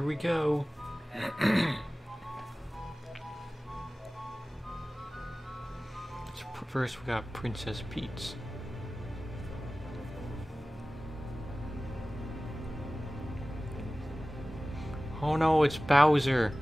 Here we go. First, we got Princess Peach. Oh no, it's Bowser.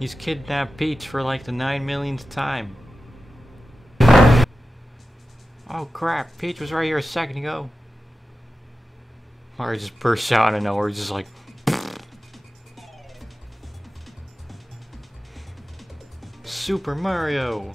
He's kidnapped Peach for like the nine millionth time. Oh crap, Peach was right here a second ago. Mario just bursts out of nowhere, just like. Super Mario!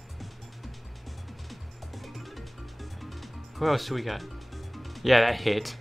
Who else do we got? Yeah, that hit.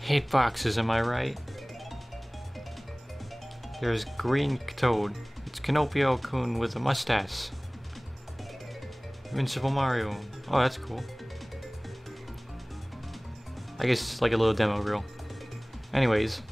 Hit boxes, am I right? There's Green Toad. It's Kinopio Kun with a mustache. Invincible Mario. Oh, that's cool. I guess it's like a little demo reel. Anyways.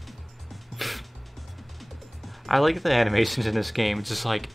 I like the animations in this game. It's just like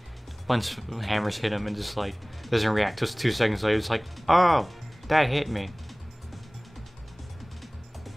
once hammers hit him and just like doesn't react just two seconds later. It's like, oh, that hit me.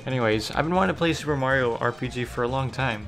Anyways, I've been wanting to play Super Mario RPG for a long time.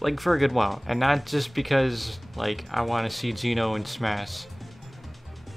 Like for a good while. And not just because like I want to see Geno and Smash.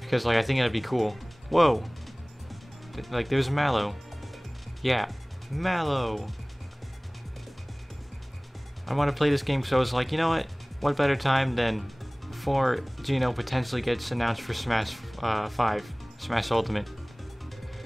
Because like I think that'd be cool. Whoa. Like there's Mallow. Yeah. Mallow. I want to play this game so I was like, you know what? What better time than before Geno potentially gets announced for Smash uh, 5. Smash Ultimate.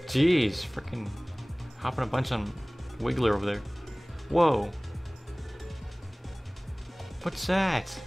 Jeez, freaking hopping a bunch on Wiggler over there. Whoa. What's that?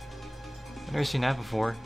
I've never seen that before.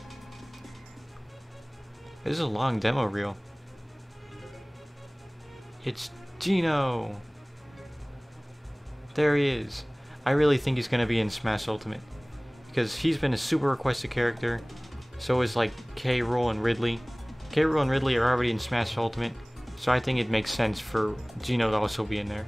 This is a long demo reel. It's Geno. There he is. I really think he's gonna be in Smash Ultimate because he's been a super requested character. So is like K. Rool and Ridley. K. Rool and Ridley are already in Smash Ultimate, so I think it makes sense for Geno to also be in there.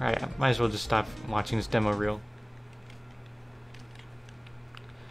Alright, I might as well just stop watching this demo reel.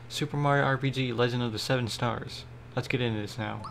Super Mario RPG Legend of the Seven Stars. Let's get into this now.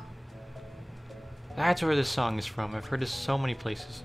That's where this song is from. I've heard this so many places.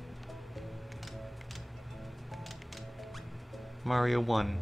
Mario 1.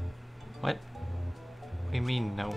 What? What do you mean, no?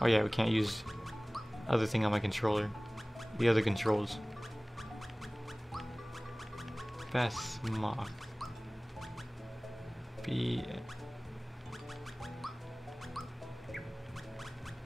Oh yeah, we can't use other thing on my controller. The other controls. Bethmoth. B.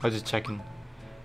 I was just checking.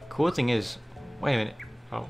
Cool thing is, wait a minute. Oh.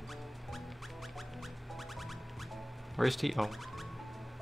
Where's T? Oh.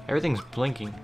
Everything's blinking.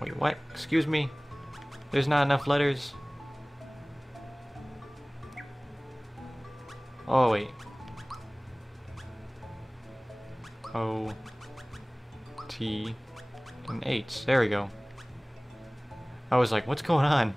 Wait, what? Excuse me? There's not enough letters? Oh, wait. O. T. And H. There we go. I was like, what's going on?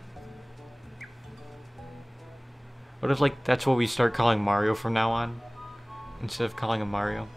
What if, like, that's what we start calling Mario from now on? Instead of calling him Mario?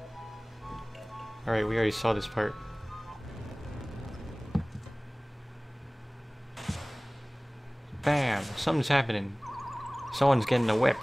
Alright, we already saw this part. Bam! Something's happening. Someone's getting a whip.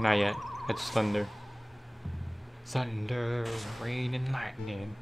Not yet. It's thunder. Thunder, rain, and lightning.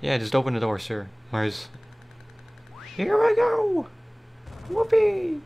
Yeah, just open the door, sir. Where's... Here I go! Whoopee!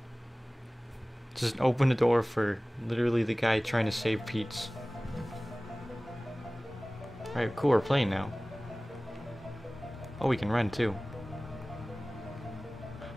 Just open the door for literally the guy trying to save Peach. Alright, cool, we're playing now. Oh, we can run too.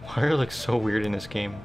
Mario looks so weird in this game.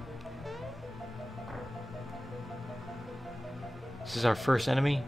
This is our first enemy.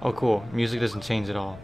Oh cool, music doesn't change at all.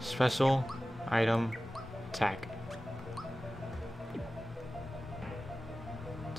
Special, item, attack.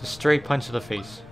A straight punch to the face.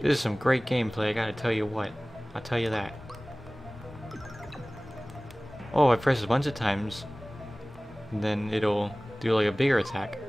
This is some great gameplay, I gotta tell you what. I'll tell you that. Oh, I press a bunch of times, then it'll do like a bigger attack.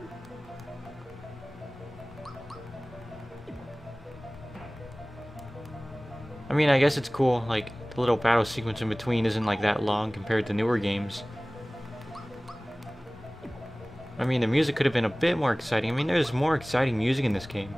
I mean, I guess it's cool, like, the little battle sequence in between isn't like that long compared to newer games. I mean, the music could have been a bit more exciting. I mean, there's more exciting music in this game.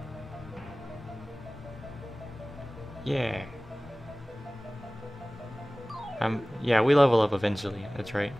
Yeah. Um, yeah, we level up eventually. That's right.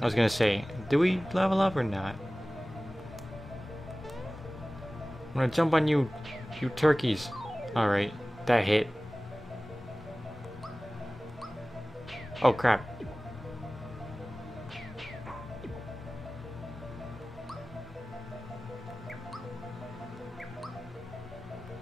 I was gonna say, do we level up or not? I'm gonna jump on you, you turkeys. Alright, that hit. Oh crap.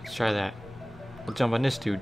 Let's try that. We'll jump on this dude.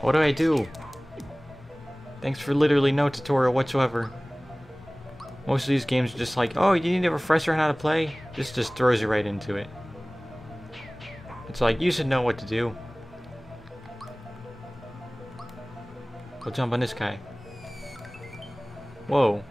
What do I do? Thanks for literally no tutorial whatsoever. Most of these games are just like, oh, you need a refresher on how to play? This just throws you right into it. It's like, you should know what to do. Go jump on this guy. Whoa.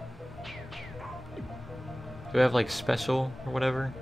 Do I have like special or whatever?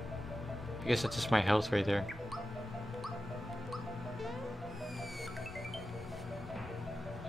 I guess that's just my health right there.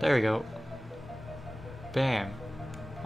There we go. Bam.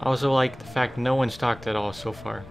I also like the fact no one's talked at all so far.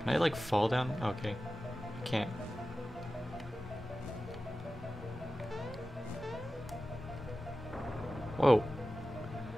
Can I like fall down? Okay. I can't. Whoa.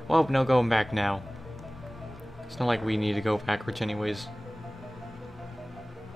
Well, no going back now. It's not like we need to go backwards anyways.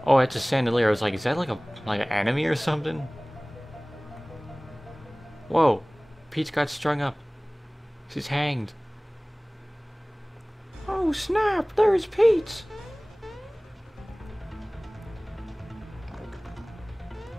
Oh, it's a chandelier. I was like, is that like a like an enemy or something? Whoa. Peach got strung up. She's hanged. Oh snap, there's Peach!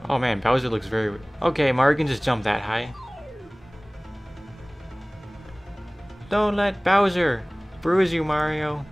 Oh man, Bowser looks very... Okay, Mario can just jump that high. Don't let Bowser bruise you, Mario.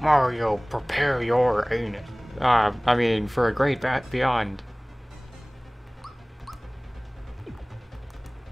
Mario, prepare your anus. Uh, I mean, for a great bat beyond.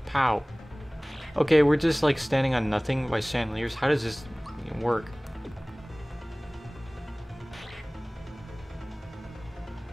Pow. Okay, we're just like standing on nothing by chandeliers. How does this work.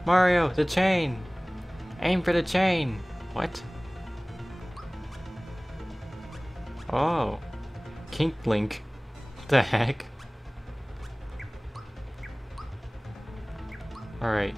Mario, the chain! Aim for the chain! What? Oh. Kink Link. What the heck? Alright.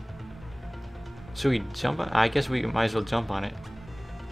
So we jump on I guess we might as well jump on it.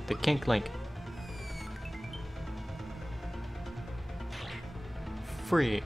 The Kink Link. free.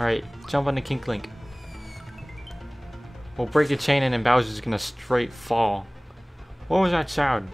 Alright, jump on the Kink Link. We'll break the chain and then Bowser's gonna straight fall. What was that sound?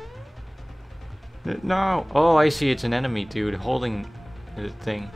No! Oh, I see. It's an enemy, dude, holding the thing.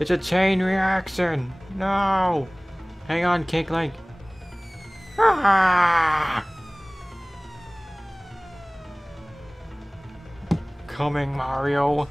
It's a chain reaction! No! Hang on, Kink Link. Ah! Coming, Mario.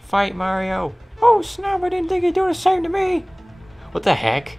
Fight, Mario! Oh snap, I didn't think you'd do the same to me! What the heck?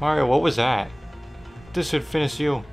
Mario, what was that? This should finish you.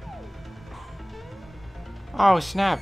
Oh snap!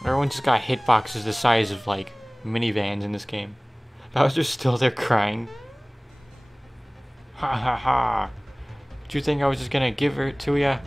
Everyone just got hitboxes the size of like minivans in this game. Bowser's still there crying. Ha ha ha! Do you think I was just gonna give it to ya?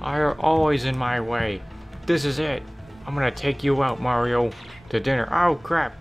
You're always in my way. This is it. I'm gonna take you out, Mario, to dinner. Oh, crap.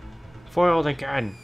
Foiled again.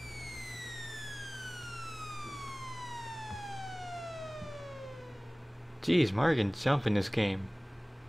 Jeez, Mario can jump in this game.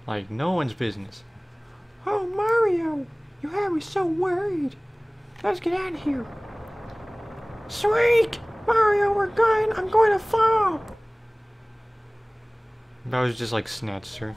Like, no one's business. Oh, Mario! You had me so worried. Let's get out of here. Sweet! Mario, we're going. I'm going to fall. Bowser just like snatched her.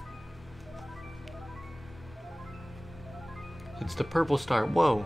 It's the purple star. Whoa.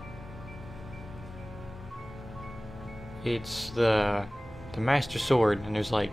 It's the the Master Sword, and there's like,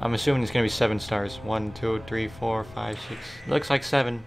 I'm assuming it's gonna be seven stars. One, two, three, four, five, six. looks like seven.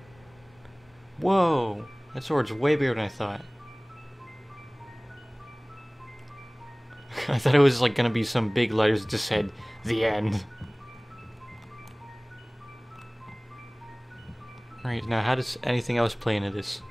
Whoa, that sword's way bigger than I thought. I thought it was like gonna be some big letters that just said the end. Alright, now how does anything else play into this?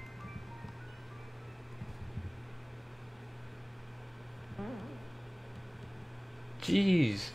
Jeez.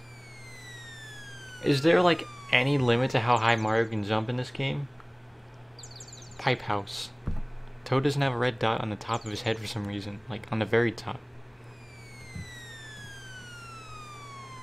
Is there like any limit to how high Mario can jump in this game? Pipe House. Toad doesn't have a red dot on the top of his head for some reason. Like, on the very top.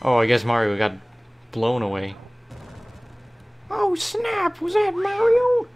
Oh, I guess Mario got blown away. Oh, snap! Was that Mario?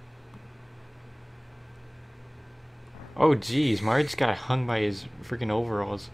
Oh, jeez. Mario just got hung by his freaking overalls.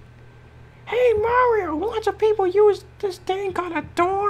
Hey, Mario! Lots of people use this thing called a door.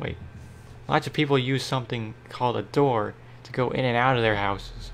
Wait. Lots of people use something called a door to go in and out of their houses.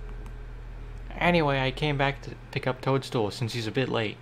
Anyway, I came back to pick up Toadstool since he's a bit late.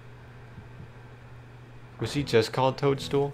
Was he just called Toadstool?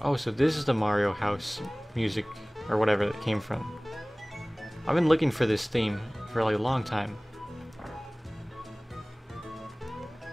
Oh, so this is the Mario House music, or whatever it came from. I've been looking for this theme for like a long time.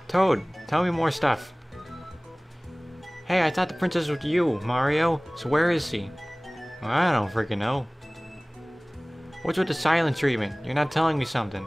Toad, tell me more stuff. Hey, I thought the princess was you, Mario. So where is she? I don't freaking know. What's with the silent treatment? You're not telling me something.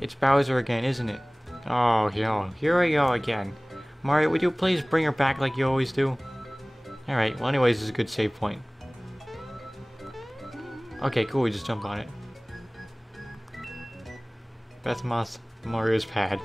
It's Bowser again, isn't it? Oh, yo, here we go again. Mario, would you please bring her back like you always do? Alright, well anyways, this is a good save point. Okay, cool, we just jump on it. Bethmoth, Mario's pad.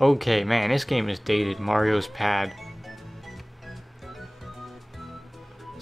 Okay, man, this game is dated. Mario's pad.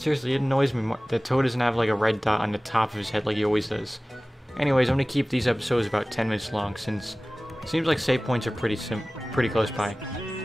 Seriously, it annoys me that Toad doesn't have like a red dot on the top of his head like he always does. Anyways, I'm gonna keep these episodes about 10 minutes long since it seems like save points are pretty sim pretty close by.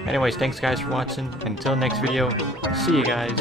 Anyways, thanks guys for watching. Until next video, see you guys.